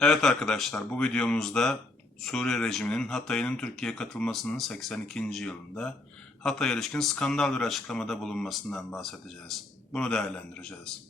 Evet arkadaşlar bu videomuzda Suriye rejiminin Hatay'ın Türkiye'ye katılmasının 82. yılında Hatay'a ilişkin skandal bir açıklamada bulunmasından bahsedeceğiz. Bunu değerlendireceğiz.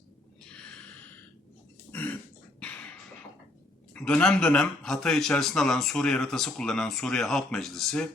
Dönem dönem Hatay içerisinde alan Suriye haritası kullanan Suriye Halk Meclisi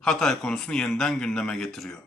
Hatay konusunu yeniden gündeme getiriyor.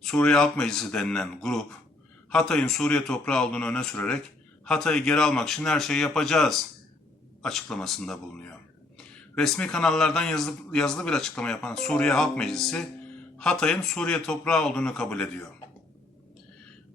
Suriye Halk Meclisi denilen grup Hatay'ın Suriye toprağı olduğunu öne sürerek Hatay'ı geri almak için her şeyi yapacağız açıklamasında bulunuyor. Resmi kanallardan yazılı, yazılı bir açıklama yapan Suriye Halk Meclisi Hatay'ın Suriye toprağı olduğunu kabul ediyor.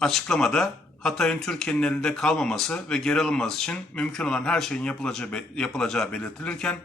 Açıklamada Hatay'ın Türkiye'nin elinde kalmaması ve geri alınması için mümkün olan her şeyin yapılacağı, yapılacağı belirtilirken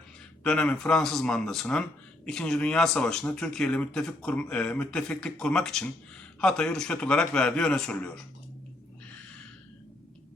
dönemin Fransız mandasının İkinci Dünya Savaşı'nda Türkiye ile müttefik kur, e, müttefiklik kurmak için Hatay'ı rüşvet olarak verdiği öne sürülüyor.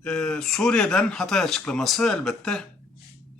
Ee, Suriye'den Hatay açıklaması elbette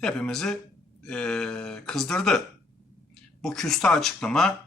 hepimizi e, kızdırdı. Bu küste açıklama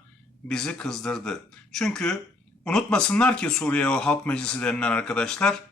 bizi kızdırdı. Çünkü unutmasınlar ki Suriye o halk meclisi denilen arkadaşlar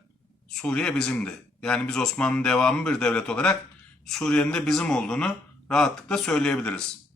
Suriye bizimdi. Yani biz Osmanlı'nın devamı bir devlet olarak Suriye'nin de bizim olduğunu rahatlıkla söyleyebiliriz.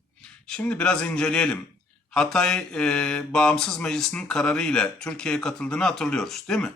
Şimdi biraz inceleyelim. Hatay e, Bağımsız Meclisi'nin kararı ile Türkiye'ye katıldığını hatırlıyoruz değil mi?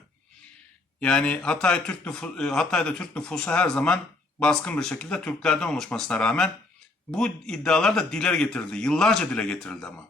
Yani Hatay Türk nüfu- e, Hatay'da Türk nüfusu her zaman baskın bir şekilde Türklerden oluşmasına rağmen bu iddialar da dile getirildi. Yıllarca dile getirildi ama.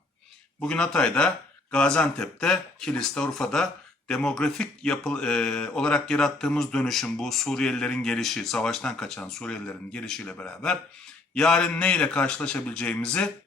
Bugün Hatay'da, Gaziantep'te, Kilis'te, Urfa'da demografik yapı e, olarak yarattığımız dönüşüm bu Suriyelilerin gelişi, savaştan kaçan Suriyelilerin gelişiyle beraber yarın ne ile karşılaşabileceğimizi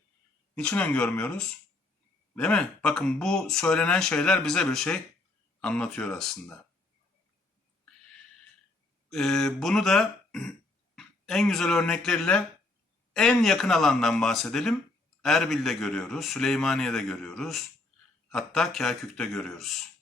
niçin öngörmüyoruz? Değil mi? Bakın bu söylenen şeyler bize bir şey anlatıyor aslında. Ee, bunu da en güzel örnekleriyle en yakın alandan bahsedelim. Erbil'de görüyoruz, Süleymaniye'de görüyoruz, hatta Kerkük'te görüyoruz.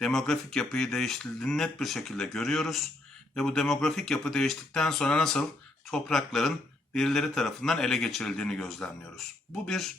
Demografik yapıyı değiştirildiğini net bir şekilde görüyoruz ve bu demografik yapı değiştikten sonra nasıl toprakların birileri tarafından ele geçirildiğini gözlemliyoruz. Bu bir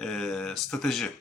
e, strateji.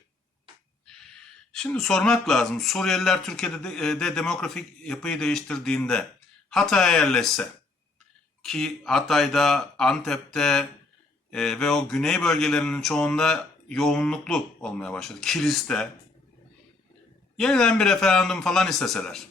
Şimdi sormak lazım. Suriyeliler Türkiye'de de, e, de demografik yapıyı değiştirdiğinde Hatay'a yerleşse ki Hatay'da, Antep'te e, ve o güney bölgelerinin çoğunda yoğunluklu olmaya başladı. Kilis'te yeniden bir referandum falan isteseler,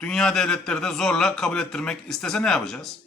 dünya devletleri de zorla kabul ettirmek istese ne yapacağız?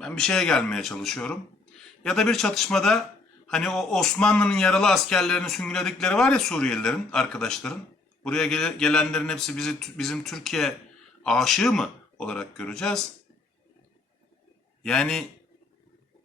Ben bir şeye gelmeye çalışıyorum. Ya da bir çatışmada hani o Osmanlı'nın yaralı askerlerini süngüledikleri var ya Suriyelilerin, arkadaşların. Buraya gele- gelenlerin hepsi bizi bizim Türkiye aşığı mı olarak göreceğiz? Yani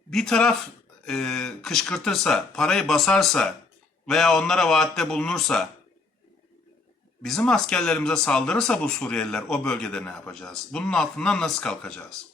bir taraf e, kışkırtırsa, parayı basarsa veya onlara vaatte bulunursa bizim askerlerimize saldırırsa bu Suriyeliler o bölgede ne yapacağız? Bunun altından nasıl kalkacağız?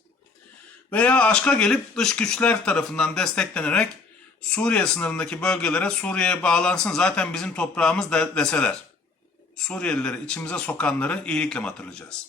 Veya aşka gelip dış güçler tarafından desteklenerek Suriye sınırındaki bölgelere Suriye'ye bağlansın zaten bizim toprağımız de, deseler. Suriyelileri içimize sokanları iyilikle mi hatırlayacağız?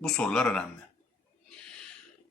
Bu sorular önemli.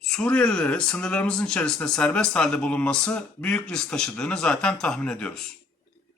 Suriyelileri sınırlarımızın içerisinde serbest halde bulunması büyük risk taşıdığını zaten tahmin ediyoruz.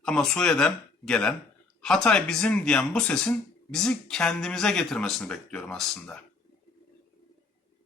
Ama Suriye'den gelen Hatay bizim diyen bu sesin bizi kendimize getirmesini bekliyorum aslında.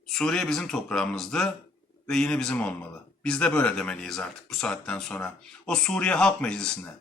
Suriye bizim toprağımızdı ve yine bizim olmalı. Biz de böyle demeliyiz artık bu saatten sonra. O Suriye Halk Meclisi'ne.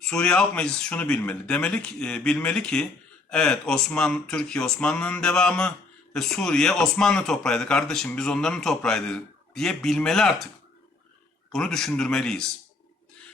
Suriye Halk Meclisi şunu bilmeli. Demeli ki, e, bilmeli ki evet Osman Türkiye Osmanlı'nın devamı Suriye Osmanlı toprağıydı kardeşim biz onların toprağıydı diye bilmeli artık. Bunu düşündürmeliyiz.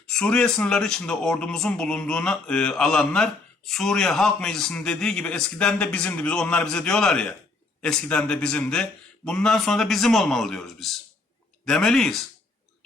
Suriye sınırları içinde ordumuzun bulunduğuna e, alanlar Suriye Halk Meclisi'nin dediği gibi eskiden de bizimdi. Biz onlar bize diyorlar ya. Eskiden de bizimdi. Bundan sonra da bizim olmalı diyoruz biz. Demeliyiz.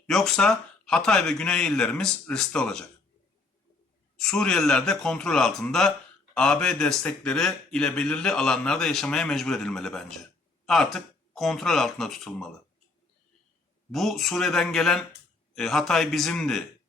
Yoksa Hatay ve Güney illerimiz riskli olacak. Suriyeliler de kontrol altında AB destekleri ile belirli alanlarda yaşamaya mecbur edilmeli bence. Artık kontrol altında tutulmalı. Bu Suriye'den gelen e, Hatay bizimdi.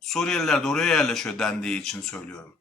Suriyeliler de oraya yerleşiyor dendiği için söylüyorum.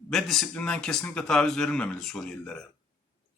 Ve disiplinden kesinlikle taviz verilmemeli Suriyelilere.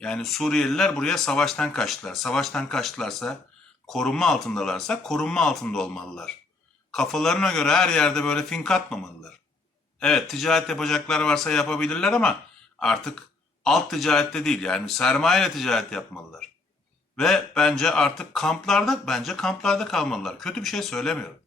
Yani Suriyeliler buraya savaştan kaçtılar. Savaştan kaçtılarsa, korunma altındalarsa korunma altında olmalılar. Kafalarına göre her yerde böyle fink atmamalılar. Evet ticaret yapacaklar varsa yapabilirler ama artık alt ticarette değil yani sermayeyle ticaret yapmalılar. Ve bence artık kamplarda bence kamplarda kalmalılar. Kötü bir şey söylemiyorum.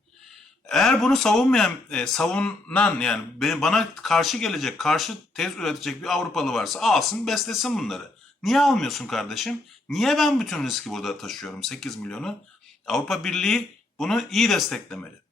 Eğer bunu savunmayan, e, savunan yani bana karşı gelecek, karşı tez üretecek bir Avrupalı varsa alsın, beslesin bunları. Niye almıyorsun kardeşim? Niye ben bütün riski burada taşıyorum 8 milyonu? Avrupa Birliği bunu iyi desteklemeli.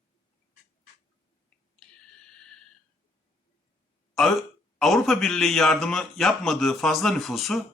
Avrupa Birliği yardımı yapmadığı fazla nüfusu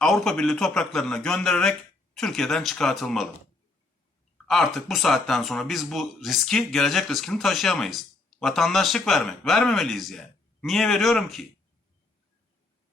Avrupa Birliği topraklarına göndererek Türkiye'den çıkartılmalı. Artık bu saatten sonra biz bu riski, gelecek riskini taşıyamayız. Vatandaşlık vermek, vermemeliyiz yani. Niye veriyorum ki?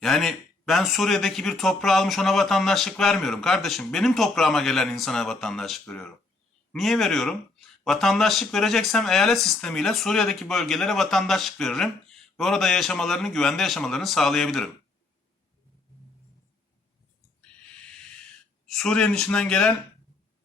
Yani ben Suriye'deki bir toprağı almış ona vatandaşlık vermiyorum kardeşim. Benim toprağıma gelen insana vatandaşlık veriyorum. Niye veriyorum? Vatandaşlık vereceksem eyalet sistemiyle Suriye'deki bölgelere vatandaşlık veririm ve orada yaşamalarını, güvende yaşamalarını sağlayabilirim. Suriye'nin içinden gelen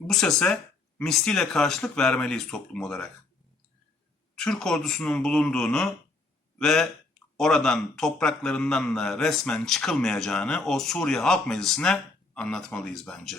bu sese misliyle karşılık vermeliyiz toplum olarak. Türk ordusunun bulunduğunu ve oradan topraklarından da resmen çıkılmayacağını o Suriye Halk Meclisi'ne anlatmalıyız bence.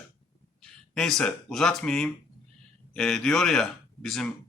Neyse uzatmayayım. Ee, diyor ya bizim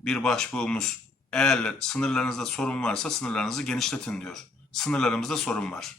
bir başbuğumuz eğer sınırlarınızda sorun varsa sınırlarınızı genişletin diyor. Sınırlarımızda sorun var.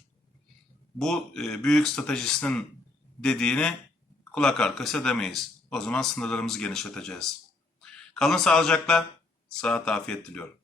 Bu e, büyük stratejisinin dediğini kulak arkası demeyiz. O zaman sınırlarımızı genişleteceğiz. Kalın sağlıcakla, sıhhat afiyet diliyorum.